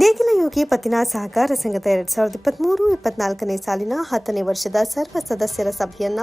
ನೇಗಿಲ ಯೋಗಿ ಪತ್ತಿನ ಸಹಕಾರ ಸಂಘದ ಎರಡ್ ಸಾವಿರದ ಇಪ್ಪತ್ಮೂರು, ಇಪ್ಪತ್ನಾಲ್ಕನೇ ಸಾಲಿನ ಹತ್ತನೇ ವರ್ಷದ ಸರ್ವ ಸದಸ್ಯರ ಸಭೆಯನ್ನ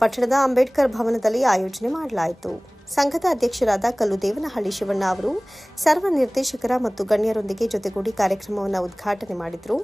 ಪಟ್ಟಣದ ಅಂಬೇಡ್ಕರ್ ಭವನದಲ್ಲಿ ಆಯೋಜನೆ ಮಾಡಲಾಯಿತು. ಸಂಘದ ಅಧ್ಯಕ್ಷರಾದ ಕಲ್ಲು ದೇವನಹಳ್ಳಿ ಶಿವಣ್ಣ ಅವರು ಸರ್ವ ನಿರ್ದೇಶಕರ ಮತ್ತು ಗಣ್ಯರೊಂದಿಗೆ ಜೊತೆಗೂಡಿ ಕಾರ್ಯಕ್ರಮವನ್ನು ಉದ್ಘಾಟನೆ ಮಾಡಿದರು.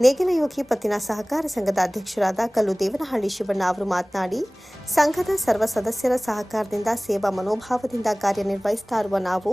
ನೇಗಿಲ ಯೋಗಿ ಪತ್ತಿನ ಸಹಕಾರ ಸಂಘದ ಅಧ್ಯಕ್ಷರಾದ ಕಲ್ಲು ದೇವನಹಳ್ಳಿ ಶಿವಣ್ಣ ಅವರು ಮಾತನಾಡಿ, ಸಂಘದ ಸರ್ವ ಸದಸ್ಯರ ಸಹಕಾರದಿಂದ ಸೇವಾ ಮನೋಭಾವದಿಂದ ಕಾರ್ಯನಿರ್ವಹಿಸ್ತಾ ಇರುವ ನಾವು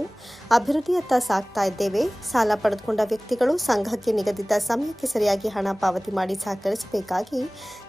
ಅಭಿವೃದ್ಧಿಯತ್ತ ಸಾಗ್ತಾ ಇದ್ದೇವೆ. ಸಾಲ ಪಡೆದುಕೊಂಡ ವ್ಯಕ್ತಿಗಳು ಸಂಘಕ್ಕೆ ನಿಗದಿತ ಸಮಯಕ್ಕೆ ಸರಿಯಾಗಿ ಹಣ ಪಾವತಿ ಮಾಡಿ ಸಹಕರಿಸಬೇಕಾಗಿ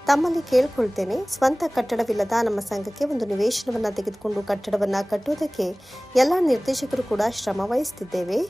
ತಮ್ಮಲ್ಲಿ ಕೇಳಿಕೊಳ್ತೇನೆ ಸ್ವಂತ ಕಟ್ಟಡವಿಲ್ಲದ ನಮ್ಮ ಸಂಘಕ್ಕೆ ಒಂದು ನಿವೇಶನವನ್ನು ತೆಗೆದುಕೊಂಡು ಕಟ್ಟಡವನ್ನು ಕಟ್ಟುವುದಕ್ಕೆ ಎಲ್ಲ ನಿರ್ದೇಶಕರು ಕೂಡ ಶ್ರಮ ವಹಿಸುತ್ತಿದ್ದೇವೆ.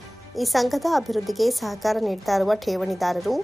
ಈ ಸಂಘದ ಅಭಿವೃದ್ಧಿಗೆ ಸಹಕಾರ ನೀಡ್ತಾ ಇರುವ ಠೇವಣಿದಾರರು,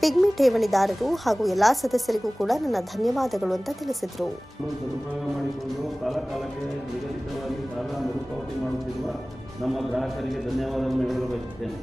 ಪಿಗ್ಮಿ ಠೇವಣಿದಾರರು ಹಾಗೂ ಎಲ್ಲಾ ಸದಸ್ಯರಿಗೂ ಕೂಡ ನನ್ನ ಧನ್ಯವಾದಗಳು ಅಂತ ತಿಳಿಸಿದರು. ನಮ್ಮ ಗ್ರಾಹಕರಿಗೆ ಧನ್ಯವಾದವನ್ನು ಹೇಳಲು ಬಯಸುತ್ತೇನೆ.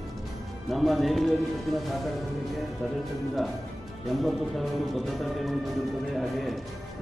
ನಮ್ಮ ನೇಮಿಯೋಗಿ ಸುತ್ತಿನ ಸಹಕಾರ ಸಂಘಕ್ಕೆ ಸದಸ್ಯರಿಂದ ಎಂಬತ್ತು ಸಾವಿರ ಭದ್ರತಾ ಠೇವಣಿ ಬಂದಿರುತ್ತದೆ ಹಾಗೆ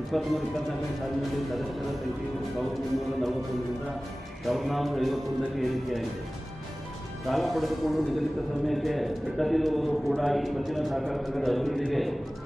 ಇಪ್ಪತ್ತ್ಮೂರು ಇಪ್ಪತ್ನಾಲ್ಕನೇ ಸಾಲಿನಲ್ಲಿ ಸದಸ್ಯರ ಸಂಖ್ಯೆಯು ಸಾವಿರದ ಮುನ್ನೂರ ನಲವತ್ತೊಂದರಿಂದ ಸಾವಿರದ ನಾನ್ನೂರ ಐವತ್ತೊಂದಕ್ಕೆ ಏರಿಕೆಯಾಗಿದೆ. ಸಾಲ ಪಡೆದುಕೊಂಡು ನಿಗದಿತ ಸಮಯಕ್ಕೆ ಕಟ್ಟದಿರುವವರು ಕೂಡ ಈ ಪತ್ತಿನ ಸಹಕಾರ ಸಂಘದ ಅಭಿವೃದ್ಧಿಗೆ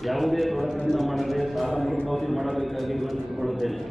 ಯಾವುದೇ ತೊಡಕನ್ನು ಮಾಡದೆ ಸಾಲ ಮರುಪಾವತಿ ಮಾಡಬೇಕಾಗಿ ವಿನಂತಿಸಿಕೊಳ್ಳುತ್ತೇನೆ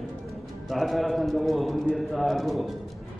ಸಹಕಾರ ಸಂಘವು ಅಭಿವೃದ್ಧಿಯತ್ತ ಹಾಗೂ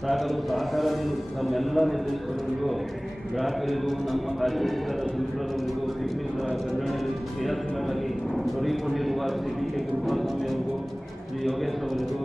ಸಾಗಲು ಸಹಕಾರ ನಮ್ಮೆಲ್ಲ ನಿರ್ದೇಶಕರಿಗೂ ಗ್ರಾಹಕರಿಗೂ ನಮ್ಮ ಕಾರ್ಯಕರ್ತರ ಸುಮಿತ್ರರಿಗೂ ಪಿಕ್ನಿಕ್ ಕನ್ನಡದಲ್ಲಿ ಕ್ರಿಯಾತ್ಮಕವಾಗಿ ತೊಡಗಿಕೊಂಡಿರುವ C D K Shri Yogesh ಅವರಿಗೂ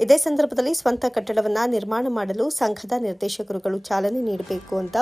ಇದೇ ಸಂದರ್ಭದಲ್ಲಿ ಸ್ವಂತ ಕಟ್ಟಡವನ್ನು ನಿರ್ಮಾಣ ಮಾಡಲು ಸಂಘದ ನಿರ್ದೇಶಕರುಗಳು ಚಾಲನೆ ನೀಡಬೇಕು ಅಂತ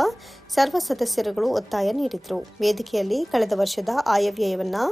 ಸರ್ವ ಸದಸ್ಯರುಗಳು ಒತ್ತಾಯ ನೀಡಿದರು. ವೇದಿಕೆಯಲ್ಲಿ ಕಳೆದ ವರ್ಷದ ಆಯವ್ಯಯವನ್ನು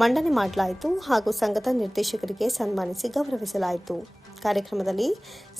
ಮಂಡನೆ ಮಾಡಲಾಯಿತು ಹಾಗೂ ಸಂಘದ ನಿರ್ದೇಶಕರಿಗೆ ಸನ್ಮಾನಿಸಿ ಗೌರವಿಸಲಾಯಿತು. ಕಾರ್ಯಕ್ರಮದಲ್ಲಿ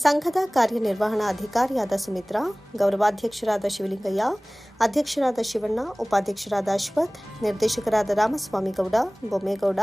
ಸಂಘದ ಕಾರ್ಯನಿರ್ವಹಣಾ ಅಧಿಕಾರಿಯಾದ ಸುಮಿತ್ರಾ, ಗೌರವಾಧ್ಯಕ್ಷರಾದ ಶಿವಲಿಂಗಯ್ಯ, ಅಧ್ಯಕ್ಷರಾದ ಶಿವಣ್ಣ, ಉಪಾಧ್ಯಕ್ಷರಾದ ಅಶ್ವಥ್, ನಿರ್ದೇಶಕರಾದ ರಾಮಸ್ವಾಮಿ ಗೌಡ ಬೊಮ್ಮೇಗೌಡ,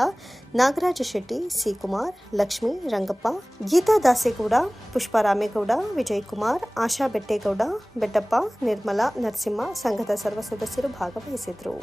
ನಾಗರಾಜ ಶೆಟ್ಟಿ ಸಿ ಕುಮಾರ್ ಲಕ್ಷ್ಮಿ, ರಂಗಪ್ಪ, ಗೀತಾ ದಾಸೇಗೌಡ, ಪುಷ್ಪ ರಾಮೇಗೌಡ, ವಿಜಯಕುಮಾರ್, ಆಶಾ ಬೆಟ್ಟೇಗೌಡ, ಬೆಟ್ಟಪ್ಪ, ನಿರ್ಮಲಾ, ನರಸಿಂಹ, ಸಂಘದ ಸರ್ವ ಸದಸ್ಯರು ಭಾಗವಹಿಸಿದರು.